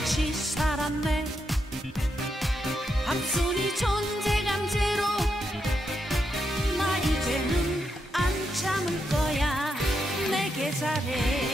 없이 살았네. 밥순이 존재감 제로 나 이제는 안 참을 거야. 내게 잘해.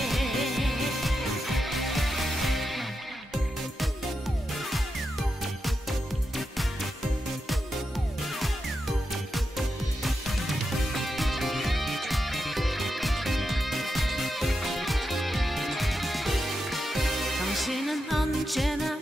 Jenna.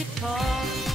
should call.